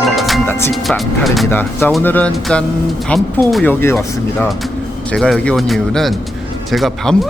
반갑습니다. 직방탈입니다. 자 오늘은 짠 반포역에 왔습니다. 제가 여기 온 이유는 제가 반포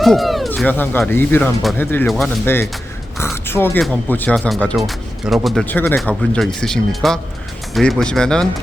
지하상가 리뷰를 한번 해드리려고 하는데 크, 추억의 반포 지하상가죠. 여러분들 최근에 가본 적 있으십니까? 여기 보시면은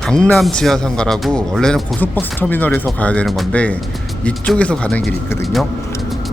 강남 지하상가라고 원래는 고속버스 터미널에서 가야 되는 건데 이쪽에서 가는 길이 있거든요.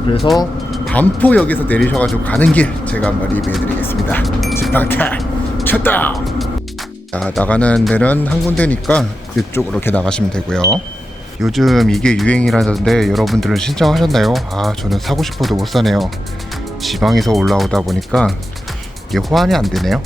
그래서 반포역에서 내리셔가지고 가는 길 제가 한번 리뷰해드리겠습니다. 직방탈 출동! 자, 나가는 데는 한 군데니까 이쪽으로 이렇게 나가시면 되고요. 요즘 이게 유행이라던데 여러분들은 신청하셨나요? 아, 저는 사고 싶어도 못 사네요. 지방에서 올라오다 보니까 이게 호환이 안 되네요.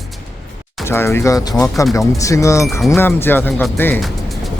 자, 여기가 정확한 명칭은 강남 지하상가인데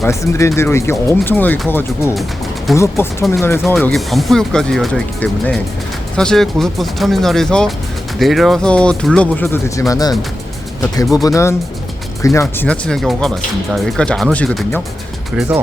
말씀드린 대로 이게 엄청나게 커가지고 고속버스 터미널에서 여기 반포역까지 이어져 있기 때문에 사실 고속버스 터미널에서 내려서 둘러보셔도 되지만은 대부분은 그냥 지나치는 경우가 많습니다. 여기까지 안 오시거든요. 그래서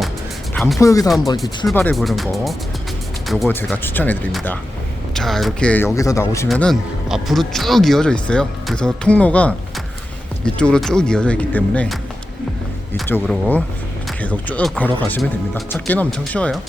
반포역에서 한번 이렇게 출발해 보는 거 요거 제가 추천해 드립니다. 자, 이렇게 여기서 나오시면은 앞으로 쭉 이어져 있어요. 그래서 통로가 이쪽으로 쭉 이어져 있기 때문에 이쪽으로 계속 쭉 걸어가시면 됩니다. 찾기는 엄청 쉬워요.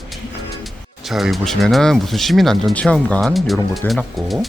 자, 여기 보시면은 무슨 시민 안전 체험관 이런 것도 해놨고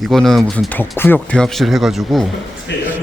이거는 무슨 덕후역 대합실 해가지고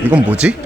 이건 뭐지?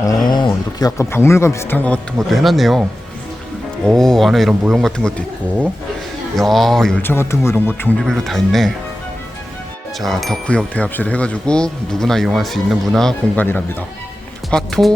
어, 이렇게 약간 박물관 비슷한 것 같은 것도 해놨네요. 오, 안에 이런 모형 같은 것도 있고. 야, 열차 같은 거 이런 거 종류별로 다 있네. 자, 덕후역 대합실 해가지고 누구나 이용할 수 있는 문화 공간이랍니다. 화토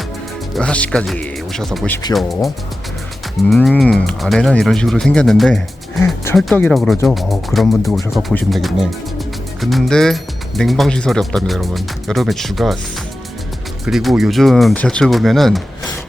6시까지 오셔서 보십시오. 음, 안에는 이런 식으로 생겼는데, 철떡이라 그러죠? 어, 그런 분들 오셔서 보시면 되겠네. 근데 냉방시설이 없답니다, 여러분. 여름에 주가스. 그리고 요즘 지하철 보면은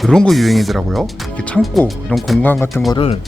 이런 거 유행이더라고요. 이렇게 창고 이런 공간 같은 거를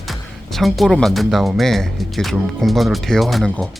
창고로 만든 다음에 이렇게 좀 공간으로 대여하는 거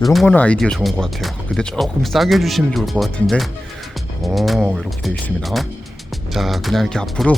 이런 거는 아이디어 좋은 것 같아요. 근데 조금 싸게 주시면 좋을 것 같은데 오 이렇게 되어 있습니다. 자 그냥 이렇게 앞으로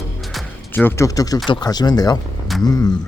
쭉쭉쭉쭉쭉 가시면 돼요. 음.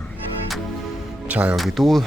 자 여기 또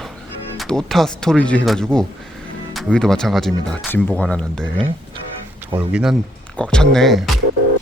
또타 스토리지 해가지고 여기도 마찬가지입니다. 짐 보관하는데 어 여기는 꽉 찼네.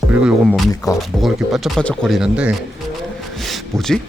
그리고 요건 뭡니까? 뭐가 이렇게 반짝반짝거리는데 뭐지?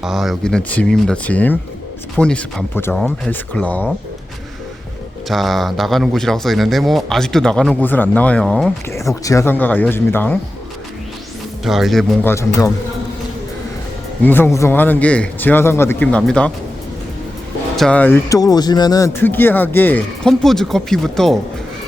아 여기는 짐입니다 짐. 스포니스 반포점 헬스클럽. 자 나가는 곳이라고 써 있는데 뭐 아직도 나가는 곳은 안 나와요. 계속 지하상가가 이어집니다. 자 이제 뭔가 점점 웅성웅성 하는 게 지하상가 느낌 납니다. 자 이쪽으로 오시면은 특이하게 컴포즈 커피부터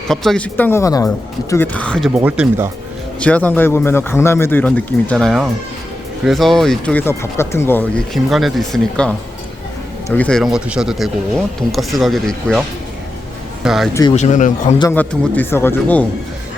갑자기 식당가가 나와요. 이쪽에 다 이제 먹을 때입니다. 지하상가에 보면은 강남에도 이런 느낌 있잖아요. 그래서 이쪽에서 밥 같은 거, 이게 김간에도 있으니까 여기서 이런 거 드셔도 되고 돈가스 가게도 있고요. 자 이쪽에 보시면은 광장 같은 것도 있어가지고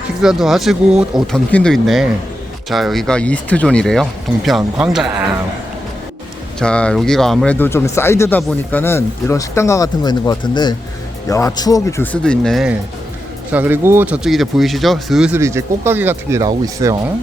식사도 하시고 오 던킨도 있네. 자 여기가 이스트존이래요. 동평 광장. 자 여기가 아무래도 좀 사이드다 보니까는 이런 식당가 같은 거 있는 것 같은데 야 추억이 줄 수도 있네. 자 그리고 저쪽에 이제 보이시죠? 슬슬 이제 꽃가게 같은 게 나오고 있어요.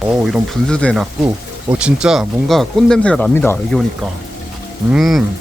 어 이런 분수도 해놨고 어 진짜 뭔가 꽃 냄새가 납니다 여기 오니까. 음,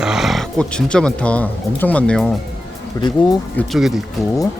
야꽃 진짜 많다. 엄청 많네요. 그리고 이쪽에도 있고.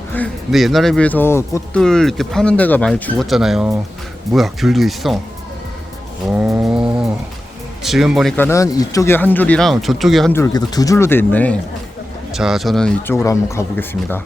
근데 옛날에 비해서 꽃들 이렇게 파는 데가 많이 죽었잖아요. 뭐야 귤도 있어. 어 지금 보니까는 이쪽에 한 줄이랑 저쪽에 한 줄 이렇게 두 줄로 돼 있네. 자 저는 이쪽으로 한번 가보겠습니다.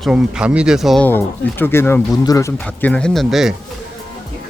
좀 밤이 돼서 이쪽에는 문들을 좀 닫기는 했는데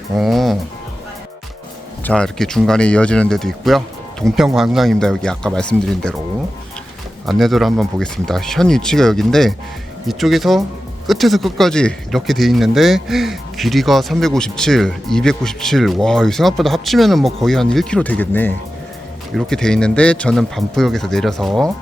어. 자 이렇게 중간에 이어지는 데도 있고요 동평광장입니다 여기 아까 말씀드린 대로 안내도를 한번 보겠습니다 현 위치가 여기인데 이쪽에서 끝에서 끝까지 이렇게 돼 있는데 길이가 357, 297. 와, 이 생각보다 합치면은 뭐 거의 한 1km 되겠네. 이렇게 돼 있는데 저는 반포역에서 내려서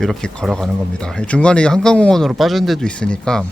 이렇게 걸어가는 겁니다. 중간에 한강공원으로 빠진 데도 있으니까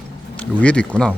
위에도 있구나.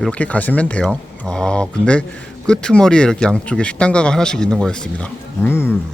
이렇게 가시면 돼요. 아, 근데 끄트머리에 이렇게 양쪽에 식당가가 하나씩 있는 거였습니다. 음.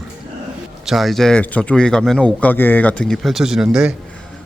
자, 이제 저쪽에 가면 옷가게 같은 게 펼쳐지는데,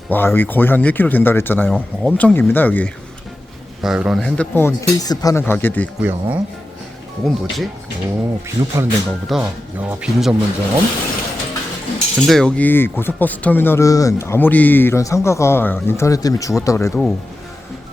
와, 여기 거의 한 1km 된다 그랬잖아요. 엄청 깁니다, 여기. 자, 이런 핸드폰 케이스 파는 가게도 있고요. 이건 뭐지? 오, 비누 파는 데인가 보다. 야, 비누 전문점. 근데 여기 고속버스 터미널은 아무리 이런 상가가 인터넷 때문에 죽었다 그래도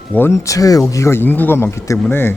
원체 여기가 인구가 많기 때문에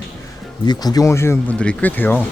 이 구경 오시는 분들이 꽤 돼요.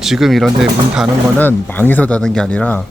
지금 이런데 문 닫는 거는 망해서 닫은 게 아니라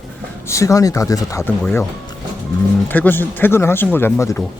시간이 다 돼서 닫은 거예요. 음, 퇴근 퇴근을 하신 거죠 한마디로.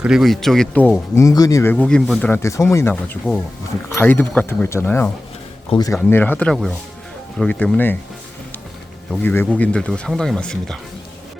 그리고 이쪽이 또 은근히 외국인 분들한테 소문이 나가지고 무슨 가이드북 같은 거 있잖아요. 거기서 안내를 하더라고요. 그렇기 때문에 여기 외국인들도 상당히 많습니다.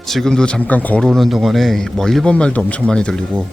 지금도 잠깐 걸어오는 동안에 뭐 일본 말도 엄청 많이 들리고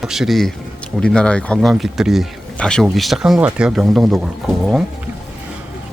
확실히 우리나라의 관광객들이 다시 오기 시작한 것 같아요. 명동도 그렇고.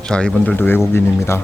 자, 이분들도 외국인입니다.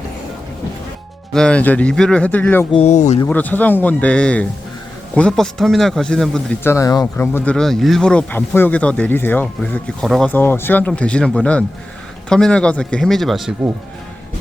오늘 이제 리뷰를 해드리려고 일부러 찾아온 건데 고속버스 터미널 가시는 분들 있잖아요. 그런 분들은 일부러 반포역에서 내리세요. 그래서 이렇게 걸어가서 시간 좀 되시는 분은 터미널 가서 이렇게 헤매지 마시고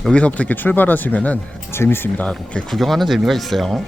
여기서부터 이렇게 출발하시면은 재밌습니다. 이렇게 구경하는 재미가 있어요.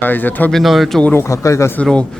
자, 이제 터미널 쪽으로 가까이 갈수록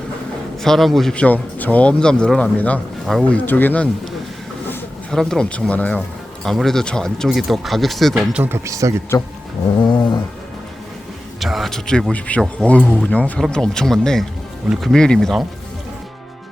사람 보십시오. 점점 늘어납니다. 아우 이쪽에는 사람들 엄청 많아요. 아무래도 저 안쪽이 또 가격세도 엄청 더 비싸겠죠. 오. 자 저쪽에 보십시오. 어휴 그냥 사람들 엄청 많네. 오늘 금요일입니다.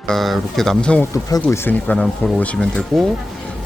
자 이렇게 남성 옷도 팔고 있으니까는 보러 오시면 되고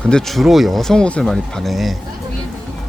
근데 주로 여성 옷을 많이 파네.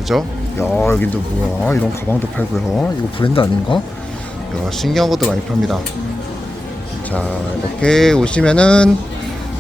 그죠? 야또 뭐야? 이런 가방도 팔고요. 이거 브랜드 아닌가? 야 신기한 것도 많이 팝니다. 자 이렇게 오시면은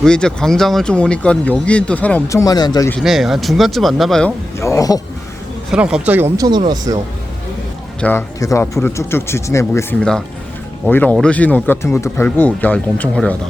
여기 이제 광장을 좀 오니까 여기엔 또 사람 엄청 많이 앉아 계시네 한 중간쯤 왔나봐요 야 사람 갑자기 엄청 늘어났어요 자 계속 앞으로 쭉쭉 지진해 보겠습니다 어 이런 어르신 옷 같은 것도 팔고 야 이거 엄청 화려하다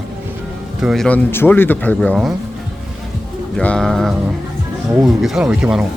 또 이런 주얼리도 팔고요 야 오 여기 사람 왜 이렇게 많어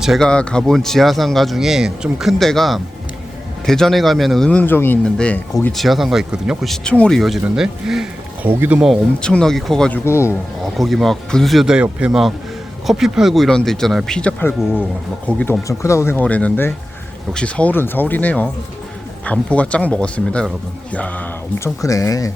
제가 가본 지하상가 중에 좀 큰 데가 대전에 가면 은흥정이 있는데 거기 지하상가 있거든요. 그 시청으로 이어지는데 거기도 막 엄청나게 커가지고 아, 거기 막 분수대 옆에 막 커피 팔고 이런 데 있잖아요. 피자 팔고 막 거기도 엄청 크다고 생각을 했는데 역시 서울은 서울이네요. 반포가 짱 먹었습니다, 여러분. 야, 엄청 크네.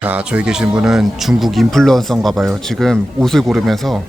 자, 저기 계신 분은 중국 인플루언서인가 봐요. 지금 옷을 고르면서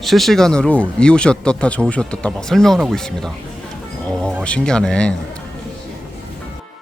실시간으로 이 옷이 어떻다, 저 옷이 어떻다 막 설명을 하고 있습니다. 어, 신기하네.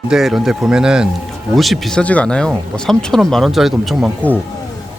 근데 이런 데 보면은 옷이 비싸지가 않아요. 뭐 3,000원, 만 원짜리도 엄청 많고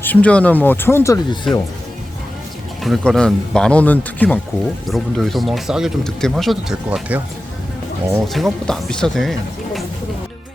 심지어는 뭐 1,000원짜리도 있어요. 그러니까는 만 원은 특히 많고 여러분들 여기서 뭐 싸게 좀 득템하셔도 될 것 같아요. 어, 생각보다 안 비싸네.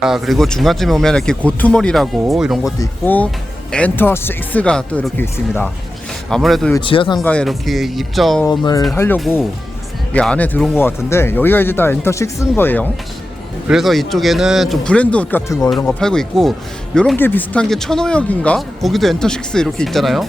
아, 그리고 중간쯤에 오면 이렇게 고투머리라고 이런 것도 있고 엔터 6가 또 이렇게 있습니다. 아무래도 이 지하상가에 이렇게 입점을 하려고 이 안에 들어온 것 같은데 여기가 이제 다 엔터 6인 거예요. 그래서 이쪽에는 좀 브랜드 옷 같은 거 이런 거 팔고 있고 요런 게 비슷한 게 천호역인가? 거기도 엔터식스 이렇게 있잖아요.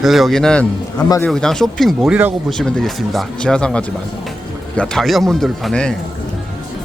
그래서 여기는 한마디로 그냥 쇼핑몰이라고 보시면 되겠습니다. 지하상가지만. 야 다이아몬드를 파네.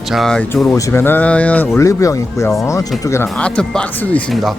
자 이쪽으로 오시면은 올리브영 있고요. 저쪽에는 아트 박스도 있습니다.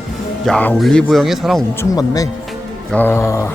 야 올리브영에 사람 엄청 많네. 야.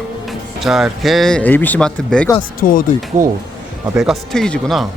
자 이렇게 ABC 마트 메가 스토어도 있고 아 메가 스테이지구나.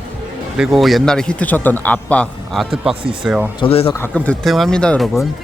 그리고 옛날에 히트쳤던 아빠 아트박스 있어요. 저도 해서 가끔 득템합니다, 여러분.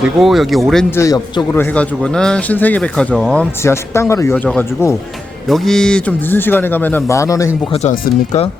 그리고 여기 오렌지 옆쪽으로 해가지고는 신세계백화점 지하 식당가로 이어져가지고 여기 좀 늦은 시간에 가면은 만 원에 행복하지 않습니까?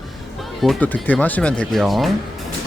그것도 득템하시면 되고요.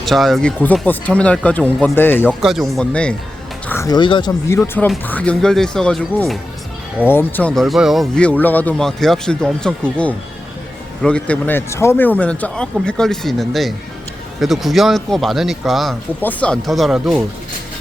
자 여기 고속버스 터미널까지 온 건데 역까지 온 건데 자, 여기가 참 미로처럼 탁 연결돼 있어가지고 엄청 넓어요. 위에 올라가도 막 대합실도 엄청 크고 그렇기 때문에 처음에 오면은 조금 헷갈릴 수 있는데 그래도 구경할 거 많으니까 꼭 버스 안 타더라도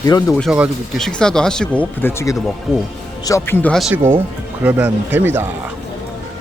이런 데 오셔가지고 이렇게 식사도 하시고 부대찌개도 먹고 쇼핑도 하시고 그러면 됩니다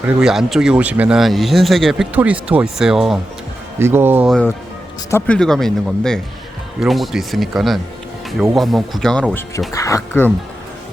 그리고 이 안쪽에 오시면은 이 신세계 팩토리 스토어 있어요 이거 스타필드 가면 있는 건데 이런 것도 있으니까는 요거 한번 구경하러 오십시오 가끔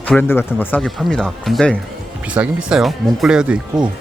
브랜드 같은 거 싸게 팝니다 근데 비싸긴 비싸요 몽클레어도 있고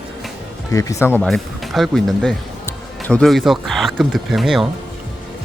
되게 비싼 거 많이 팔고 있는데 저도 여기서 가끔 득템해요.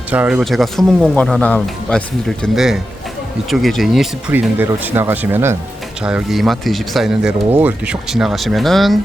자 그리고 제가 숨은 공간 하나 말씀드릴 텐데 이쪽에 이제 이니스프리 있는 데로 지나가시면은 자 여기 이마트 24 있는 데로 이렇게 슉 지나가시면은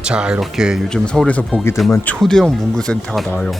자 이렇게 요즘 서울에서 보기 드문 초대형 문구센터가 나와요.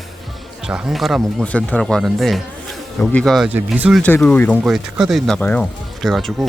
자 한가라 문구센터라고 하는데 여기가 이제 미술 재료 이런 거에 특화되어 있나 봐요. 그래가지고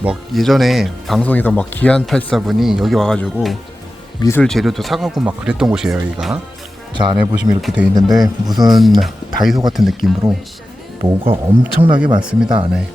뭐 예전에 방송에서 막 기안 84분이 여기 와가지고 미술 재료도 사가고 막 그랬던 곳이에요 여기가. 자 안에 보시면 이렇게 돼 있는데 무슨 다이소 같은 느낌으로 뭐가 엄청나게 많습니다 안에.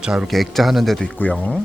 자 이렇게 액자 하는 데도 있고요.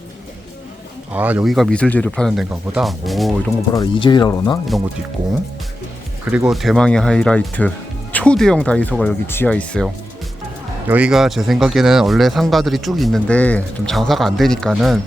아 여기가 미술 재료 파는 데인가 보다. 오 이런 거 뭐라 이젤이라 그러나? 이런 것도 있고. 그리고 대망의 하이라이트 초대형 다이소가 여기 지하에 있어요 여기가 제 생각에는 원래 상가들이 쭉 있는데 좀 장사가 안 되니까는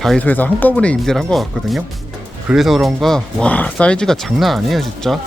다이소에서 한꺼번에 임대를 한 것 같거든요. 그래서 그런가 와 사이즈가 장난 아니에요 진짜.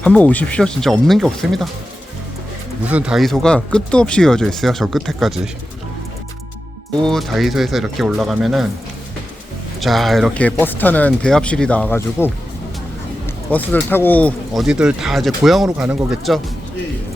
한번 오십시오. 진짜 없는 게 없습니다. 무슨 다이소가 끝도 없이 이어져 있어요 저 끝에까지. 또 다이소에서 이렇게 올라가면은 자 이렇게 버스 타는 대합실이 나와가지고 버스를 타고 어디들 다 이제 고향으로 가는 거겠죠?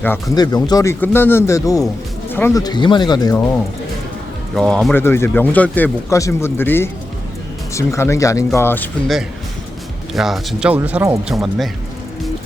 야 근데 명절이 끝났는데도 사람들 되게 많이 가네요. 야 아무래도 이제 명절 때 못 가신 분들이 지금 가는 게 아닌가 싶은데 야 진짜 오늘 사람 엄청 많네.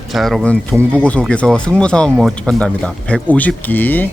자 여러분 동부고속에서 승무사원 모집 한답니다. 150기.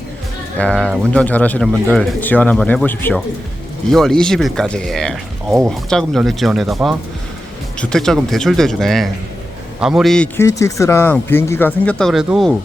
야 운전 잘하시는 분들 지원 한번 해보십시오. 2월 20일까지. 어우 학자금 전액 지원에다가 주택자금 대출대주네. 아무리 KTX랑 비행기가 생겼다 그래도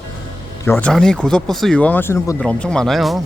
여전히 고속버스 이용하시는 분들 엄청 많아요.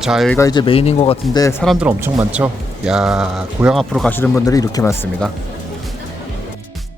자 여기가 이제 메인인 것 같은데 사람들 엄청 많죠? 야 고향 앞으로 가시는 분들이 이렇게 많습니다.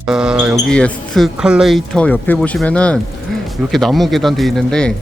어, 여기 에스컬레이터 옆에 보시면은 이렇게 나무 계단 돼 있는데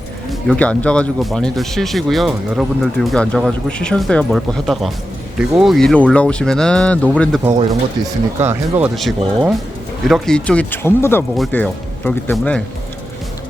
여기 앉아가지고 많이들 쉬시고요. 여러분들도 여기 앉아가지고 쉬셔도 돼요. 먹을 거 사다가. 그리고 위로 올라오시면은 노브랜드 버거 이런 것도 있으니까 햄버거 드시고. 이렇게 이쪽이 전부 다 먹을 때요. 그렇기 때문에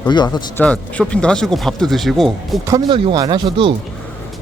여기 와서 진짜 쇼핑도 하시고 밥도 드시고 꼭 터미널 이용 안 하셔도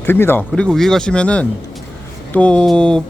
됩니다. 그리고 위에 가시면은 또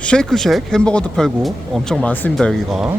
쉐이크쉑 햄버거도 팔고 엄청 많습니다 여기가.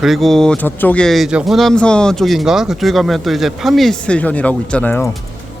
그리고 저쪽에 이제 호남선 쪽인가? 그쪽에 가면 또 이제 파미 스테이션이라고 있잖아요.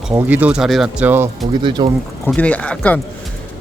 거기도 잘 해놨죠. 거기도 좀 거기는 약간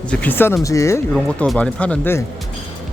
이제 비싼 음식 이런 것도 많이 파는데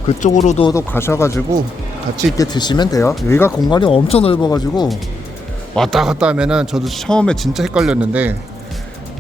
그쪽으로도 또 가셔가지고 같이 있게 드시면 돼요. 여기가 공간이 엄청 넓어가지고 왔다 갔다 하면은 저도 처음에 진짜 헷갈렸는데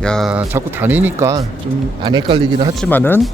야 자꾸 다니니까 좀 안 헷갈리기는 하지만은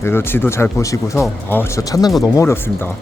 그래도 지도 잘 보시고서 아 진짜 찾는 거 너무 어렵습니다.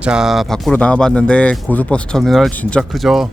자 밖으로 나와봤는데 고속버스 터미널 진짜 크죠?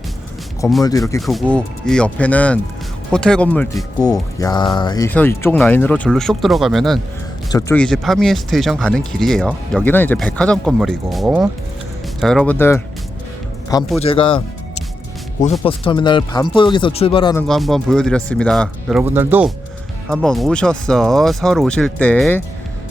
건물도 이렇게 크고 이 옆에는 호텔 건물도 있고 야 여기서 이쪽 라인으로 절로 쑥 들어가면은 저쪽이 이제 파미에 스테이션 가는 길이에요 여기는 이제 백화점 건물이고 자 여러분들 반포 제가 고속버스 터미널 반포역에서 출발하는 거 한번 보여드렸습니다. 여러분들도 한번 오셔서 서울 오실 때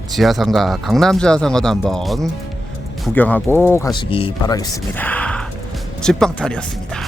지하상가, 강남 지하상가도 한번 구경하고 가시기 바라겠습니다. 집방탈이었습니다.